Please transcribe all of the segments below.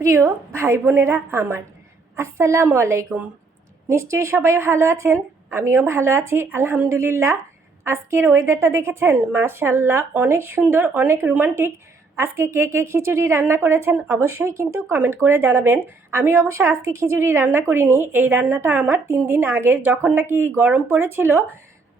প্রিয় ভাই বোনেরা আমার, আসসালামু আলাইকুম। নিশ্চয়ই সবাই ভালো আছেন? আমিও ভালো আছি, আলহামদুলিল্লাহ। আজকের ওয়েদারটা দেখেছেন? মাশাল্লাহ অনেক সুন্দর, অনেক রোমান্টিক আজকে কে কে খিচুড়ি রান্না করেছেন অবশ্যই কিন্তু কমেন্ট করে জানাবেন। আমি অবশ্য আজকে খিচুড়ি রান্না করিনি, এই রান্নাটা আমার তিন দিন আগের, যখন নাকি গরম পড়েছিল,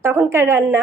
তখনকার রান্না।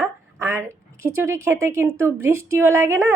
আর খিচুড়ি খেতে কিন্তু বৃষ্টিও লাগে না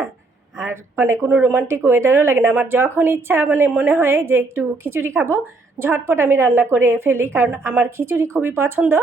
আর মানে কোনো রোমান্টিক ওয়েদারও লাগে না। আমার যখন ইচ্ছা মানে মনে হয় যে একটু খিচুড়ি খাব, ঝটপট আমি রান্না করে ফেলি। কারণ আমার খিচুড়ি খুবই পছন্দ।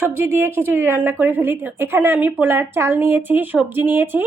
সবজি দিয়ে খিচুড়ি রান্না করে ফেলি। এখানে আমি পোলার চাল নিয়েছি, সবজি নিয়েছি,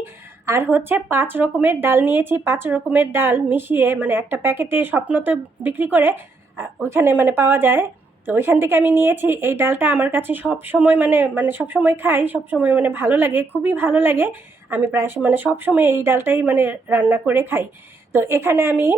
আর হচ্ছে পাঁচ রকমের ডাল নিয়েছি। পাঁচ রকমের ডাল মিশিয়ে মানে একটা প্যাকেটে স্বপ্নতে বিক্রি করে ওইখানে মানে পাওয়া যায়। তো ওইখান থেকে আমি নিয়েছি। এই ডালটা আমার কাছে সব সময় মানে মানে সব সময় খাই সব সময় মানে ভালো লাগে, খুবই ভালো লাগে। আমি প্রায় মানে সব সময় এই ডালটাই মানে রান্না করে খাই। তো এখানে আমি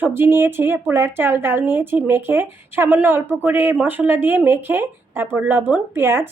সবজি নিয়েছি, পোলার চাল, ডাল নিয়েছি, মেখে সামান্য অল্প করে মশলা দিয়ে মেখে, তারপর লবণ, পেঁয়াজ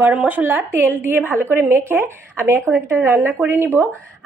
গরম মশলা, তেল দিয়ে ভালো করে মেখে আমি এখন একটা রান্না করে নিব।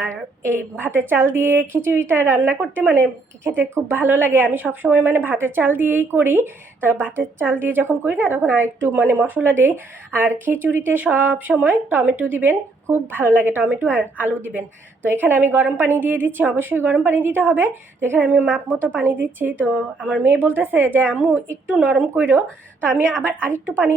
আর এই ভাতের চাল দিয়ে খিচুড়িটা রান্না করতে মানে খেতে খুব ভালো লাগে। আমি সব সময় মানে ভাতের চাল দিয়েই করি। তা ভাতের চাল দিয়ে যখন করি না, তখন আর একটু মানে মশলা দিই। আর খিচুড়িতে সব সময় টমেটো দিবেন খুব ভালো লাগে, টমেটো আর আলু দিবেন। তো এখানে আমি গরম পানি দিয়ে দিচ্ছি, অবশ্যই গরম পানি দিতে হবে। তো এখানে আমি মাপ মতো পানি দিচ্ছি। তো আমার মেয়ে বলতেছে যে, আম্মু, একটু নরম কইরো। তো আমি আবার আরেকটু পানি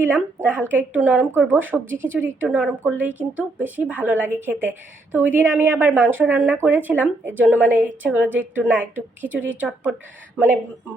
দিলাম, হালকা একটু নরম করব। সবজি খিচুড়ি একটু নরম করলেই কিন্তু বেশি ভালো লাগে খেতে। তো ওই দিন আমি আবার মাংস রান্না করেছিলাম। এর জন্য মানে ইচ্ছে করল যে, একটু না, একটু খিচুড়ি চটপট মানে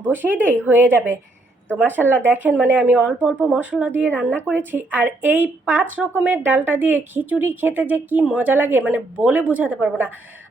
বসিয়ে দেই, হয়ে যাবে। তো মাসাল্লাহ দেখেন মানে আমি অল্প অল্প মশলা দিয়ে রান্না করেছি আর এই পাঁচ রকমের ডালটা দিয়ে খিচুড়ি খেতে যে কি মজা লাগে মানে বলে বোঝাতে পারব না।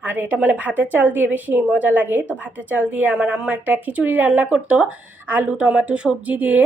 আর এটা মানে ভাতের চাল দিয়ে বেশি মজা লাগে। তো ভাতের চাল দিয়ে আমার আম্মা একটা খিচুড়ি রান্না করতো, আলু, টমেটো, সবজি দিয়ে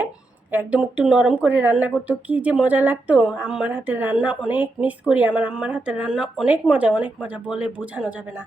একদম একটু নরম করে রান্না করতো। কি যে মজা লাগতো। আম্মার হাতের রান্না অনেক মিস করি। আমার আম্মার হাতের রান্না অনেক মজা অনেক মজা, বলে বোঝানো যাবে না।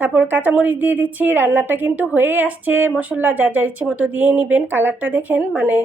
তারপর কাঁচামরিচ দিয়ে দিচ্ছি, রান্নাটা কিন্তু হয়ে আসছে, মশলা যার যার ইচ্ছে মতো দিয়ে নেবেন, কালারটা দেখেন মানে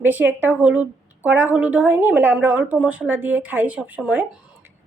বেশি একটা হলুদ, কড়া হলুদ হয়নি মানে আমরা অল্প মশলা দিয়ে খাই সব সময়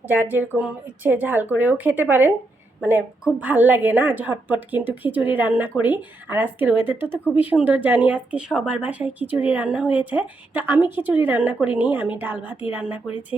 যার যেরকম ইচ্ছে ঝাল করেও খেতে পারেন মানে খুব ভালো লাগে না, ঝটপট কিন্তু খিচুড়ি রান্না করি, আর আজকের ওয়েদারটা তো খুবই সুন্দর, জানি আজকে সবার বাসায় খিচুড়ি রান্না হয়েছে, তা আমি খিচুড়ি রান্না করিনি, আমি ডাল ভাতই রান্না করেছি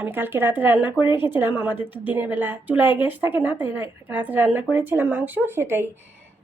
আমি কালকে রাতে রান্না করে রেখেছিলাম। আমাদের তো দিনের বেলা চুলায় গ্যাস থাকে না, তাই রাতে রান্না করেছিলাম মাংস, সেটাই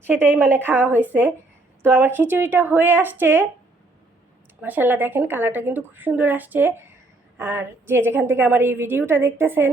সেটাই মানে খাওয়া হয়েছে। তো আমার খিচুড়িটা হয়ে আসছে। মাসাল্লাহ দেখেন কালারটা কিন্তু খুব সুন্দর আসছে। আর যে যেখান থেকে আমার এই ভিডিওটা দেখতেছেন,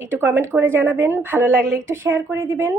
একটু কমেন্ট করে জানাবেন। ভালো লাগলে একটু শেয়ার করে দিবেন।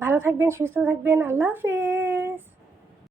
ভালো থাকবেন, সুস্থ থাকবেন। আল্লাহ হাফেজ।